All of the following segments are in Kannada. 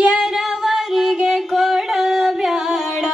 ಎರವರಿಗೆ ಕೊಡಬ್ಯಾಡ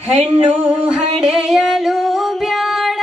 ಹೆಣ್ಣು ಹಡೆಯಲು ಬ್ಯಾಡ.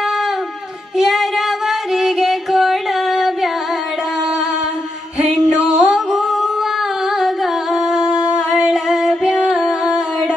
ಎರವರಿಗೆ ಕೊಡಬ್ಯಾಡ ಹೆಣ್ಣೋಗುವಾಗ ಅಳಬ್ಯಾಡ.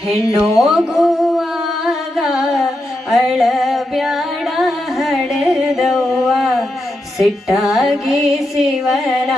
ಹೆಣ್ಣೋಗುವಾಗ ಸಿಟ್ಟಾಗಿ ಶಿವನ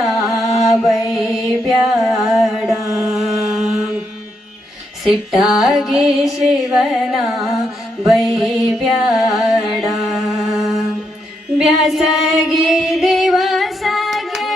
ಬೈಬ್ಯಾಡ ಸಿಟ್ಟಾಗಿ ಶಿವನ ಬೈಬ್ಯಾಡ ಬ್ಯಾಸಗಿ ದಿವಸಗೆ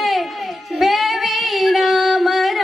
ಬೇವಿನ ಮರ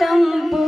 ತಂಪು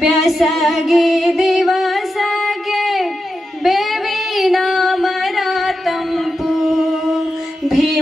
ಬ್ಯಾಸಗಿ ದಿವಸಗೆ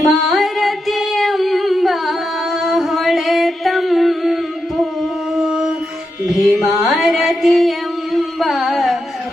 ಭೀಮಾರತಿ ಎಂಬ ಹೊಳೆ ತಂಪು. ಭೀಮಾರತಿ ಎಂಬ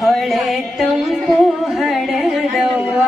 ಹೊಳೆ ತಂಪು ಹಡೆದವ್ವ.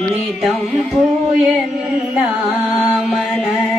ನೀ ತಂಪು ಎನ್ನ ಮನದಾಗೆ.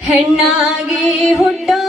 ಹೆಣ್ಣಾಗಿ ಹುಟ್ಟೋಗಿಂತ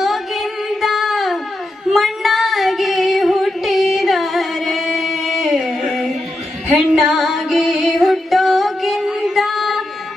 ಹೆಣ್ಣಾಗಿ ಹುಟ್ಟೋಗಿಂತ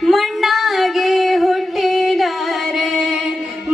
ಮಣ್ಣಾಗಿ ಹುಟ್ಟಿದ್ದಾರೆ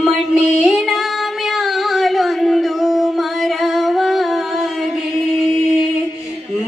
ಮಣ್ಣಿನ ಮ್ಯಾಲೊಂದು ಮರವಾಗಿ.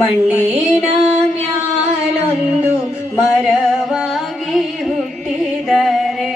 ಮಣ್ಣಿನ ಮ್ಯಾಲೊಂದು ಮರವಾಗಿ ಹುಟ್ಟಿದರೆ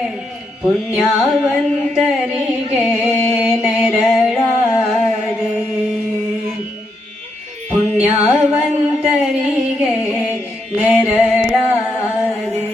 ಪುಣ್ಯವಂತರಿಗೆ ಪುಣ್ಯವಂತರಿಗೆ ನೆರಳಾದೆ.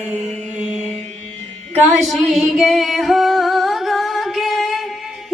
ಕಾಶಿಗೆ ಹೋಗೋಕೆ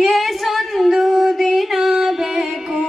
ಏಸೊಂದು ದಿನ ಬೇಕು.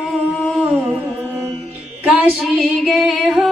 ಕಾಶಿಗೆ ಹೋಗೋಕೆ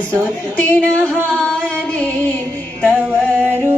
ಸುತ್ತಿನ ಹಾದಿ ತವರು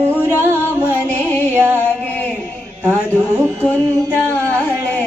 ಮನೆಯಾಗೆ ಅದು ಕುಂತಾಳೆ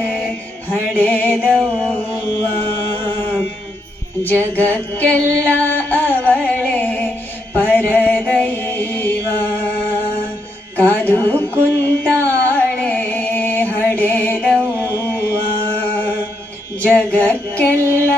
ಹಡೆದವ್ವ ಜಗಕ್ಕೆಲ್ಲ ಅವಳೆ ಪರದೈವ. ಕಾದು ಕುಂತಾಳೆ ಹಡೆದವ್ವ ಜಗಕ್ಕೆಲ್ಲ